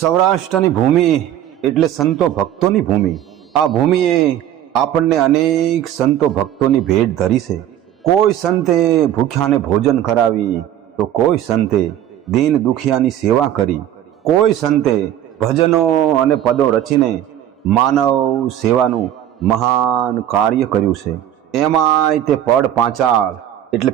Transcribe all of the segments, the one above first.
સૌરાષ્ટ્રની ભૂમિ એટલે સંતો ભક્તોની ભૂમિ. આ ભૂમિએ આપણને અનેક સંતો ભક્તોની ભેટ ધરી છે. કોઈ સંતે ભૂખ્યાને ભોજન કરાવી, તો કોઈ સંતે દીન દુખિયાની સેવા કરી. કોઈ સંતે ભજનો અને પદો રચીને માનવ સેવાનું મહાન કાર્ય કર્યું છે. એમાંય તે પડ પાંચાળ એટલે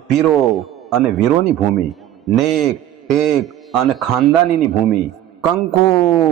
પીરો અને વીરોની ભૂમિ, નેક, ટેક અને ખાનદાનીની ભૂમિ કંકુ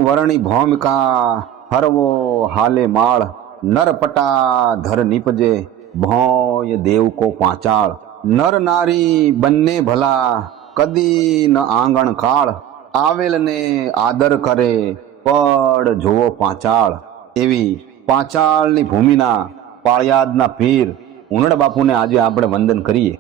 વરણી ભૌમિકા હરવો હાલે માળ, નરપટા ધર નિપજે, ભોય દેવકો પાંચાળ. નર નારી બંને ભલા, કદી ન આંગણ કાળ. આવેલને આદર કરે, પડ જોવો પાંચાળ. એવી પાંચાળની ભૂમિના પાળિયાદના પીર ઉનડ બાપુને આજે આપણે વંદન કરીએ.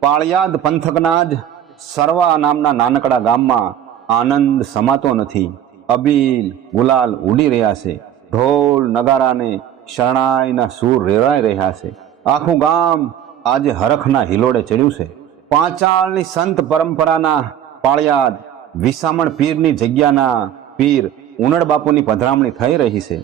પાળિયાદ પંથકના જ સરવા નામના નાનકડા ગામમાં આનંદ સમાતો નથી. અબીલ, ગુલાલ ઉડી રહ્યા છે. ઢોલ નગારાને શરણાઈના સૂર રેરાઈ રહ્યા છે. આખું ગામ આજે હરખના હિલોડે ચડ્યું છે. પાંચાળની સંત પરંપરાના પાળિયાદ, વિસામણ પીરની જગ્યાના પીર ઉનડ બાપુની પધરામણી થઈ રહી છે.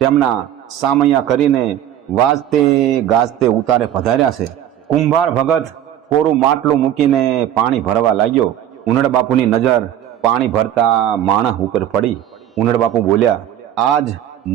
તેમના સામૈયા કરીને વાજતે ગાજતે ઉતારે પધાર્યા છે. કુંભાર ભગત કોરું માટલું મૂકીને પાણી ભરવા લાગ્યો. ઉનડ બાપુની નજર પાણી ભરતા માણસ ઉપર પડી. ઉનડ બાપુ બોલ્યા, આજ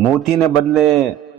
મોતીને બદલે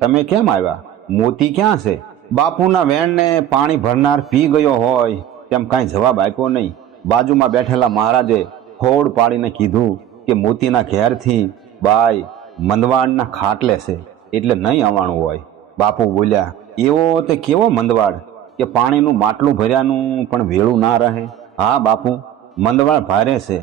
તમે કેમ આવ્યા? મોતી ક્યાં છે? બાપુના વેણને પાણી ભરનાર પી ગયો હોય તેમ કાંઈ જવાબ આપ્યો નહીં. બાજુમાં બેઠેલા મહારાજે ખોડ પાડીને કીધું કે, મોતીના ઘેરથી બાય મંદવાડના ખાટલે છે એટલે નહીં આવવાનું હોય. બાપુ બોલ્યા, એવો તે કેવો મંદવાડ? કે પાણીનું માટલું ભર્યાનું પણ વેળું ના રહે? હા બાપુ, મંદવાડ ભારે છે.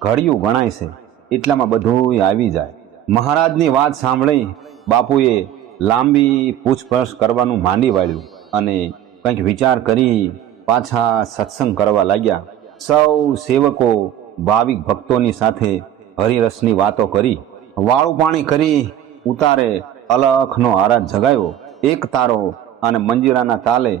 ઘડિયું ગણાય છે. એટલામાં બધું આવી જાય. મહારાજની વાત સાંભળી બાપુએ લાંબી પૂછપરછ કરવાનું માંડી વાળ્યું અને કંઈક વિચાર કરી પાછા સત્સંગ કરવા લાગ્યા. સૌ સેવકો ભાવિક ભક્તોની સાથે હરિરસની વાતો કરી. વાળું પાણી કરી ઉતારે અલખનો આરાધ જગાયો. એક તારો અને મંજીરાના તાલે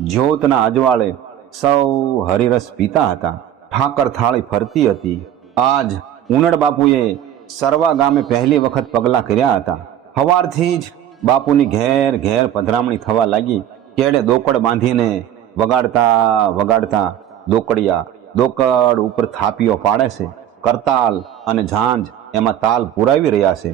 જ્યોતના અજવાળે સૌ હરિરસ પીતા હતા. ઠાકર થાળી ફરતી હતી. આજ ઉનડ બાપુએ સરવા ગામે પહેલી વખત પગલાં કર્યા હતા. સવારથી જ બાપુની ઘેર ઘેર પધરામણી થવા લાગી. કેડે દોકડ બાંધીને વગાડતા વગાડતા દોકડિયા દોકડ ઉપર થાપીઓ પાડે છે. કરતાલ અને ઝાંઝ એમાં તાલ પુરાવી રહ્યા છે.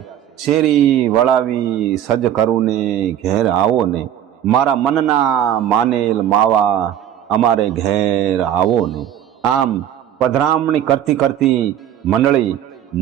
શેરી વળાવી સજ્જ કરું ને ઘેર આવો ને. મારા મનના માનેલ માવા અમારે ઘેર આવો ને. આમ પધરામણી કરતી કરતી મંડળી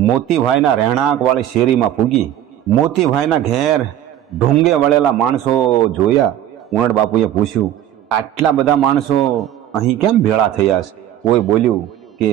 મોતીભાઈના રહેણાંકવાળી શેરીમાં પૂગી. મોતીભાઈના ઘેર ઢુંગે વળેલા માણસો જોયા. ઉણડ બાપુએ પૂછ્યું, આટલા બધા માણસો અહીં કેમ ભેળા થયા છે? કોઈ બોલ્યું કે,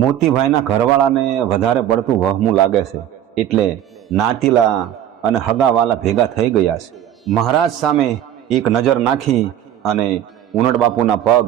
મોતીભાઈના ઘરવાળાને વધારે પડતું વહમું લાગે છે. એટલે નાતીલા અને હગાવાલા ભેગા થઈ ગયા છે. મહારાજ સામે એક નજર નાખી અને ઉનડ બાપુના પગ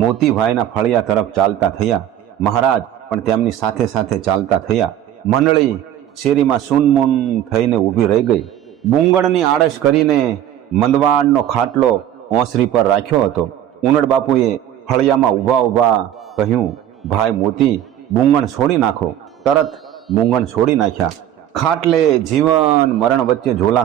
મોતીભાઈના ફળિયા તરફ ચાલતા થયા. મહારાજ પણ તેમની સાથે સાથે ચાલતા થયા. મંડળી શેરીમાં સુનમુન થઈને ઊભી રહી ગઈ. બુંગળની આળસ કરીને મંદવાડનો ખાટલો ઓસરી પર રાખ્યો હતો. ઉનડ બાપુએ ફળિયામાં ઊભા ઊભા કહ્યું, ભાઈ મોતી, બુંગણ છોડી નાખો. તરત બુંગણ છોડી નાખ્યા. ખાટલે જીવન મરણ વચ્ચે ઝોલા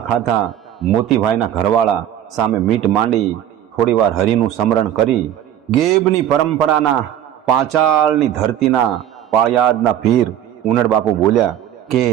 ખાતા મોતીભાઈના ઘરવાળા સામે મીટ માંડી થોડીવાર હરિનું સ્મરણ કરી. ગેબની પરંપરાના પાંચાળની ધરતીના પાળિયાદના પીર ઉનડ બાપુ બોલ્યા કે,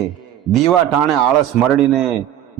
દીવા ટાણે આળસ મરડીને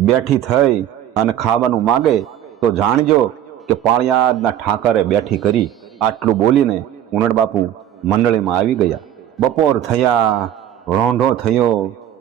બેઠી થઈ અને ખાવાનું માગે, તો જાણજો કે પાળિયાદના ઠાકરે બેઠી કરી આટલું બોલીને ઉનડ બાપુ મંડળીમાં આવી ગયા. બપોર થયા, રોંઢો થયો,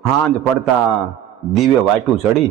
હાંજ પડતા દીવે વાટું ચડી,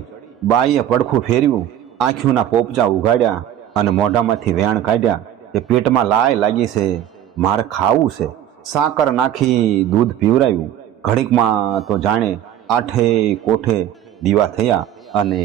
બાઈએ પડખું ફેર્યું આંખીઓના પોપચા ઉઘાડ્યા અને મોઢામાંથી વેણ કાઢ્યા કે પેટમાં લાય લાગી છે. મારે ખાવું છે. સાકર નાખી દૂધ પીવરાયું. ઘડીકમાં તો જાણે આઠે કોઠે દીવા થયા અને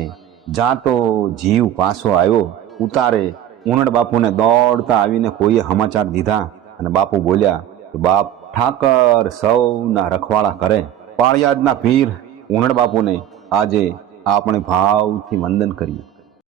જાતો જીવ પાછો આવ્યો, ઉતારે ઉનડ બાપુને દોડતા આવીને કોઈએ સમાચાર દીધા અને બાપુ બોલ્યા બાપ, ઠાકર સૌના રખવાળા કરે. પાળિયાદના પીર ઉનડ બાપુને આજે આપણે ભાવથી વંદન કરીએ.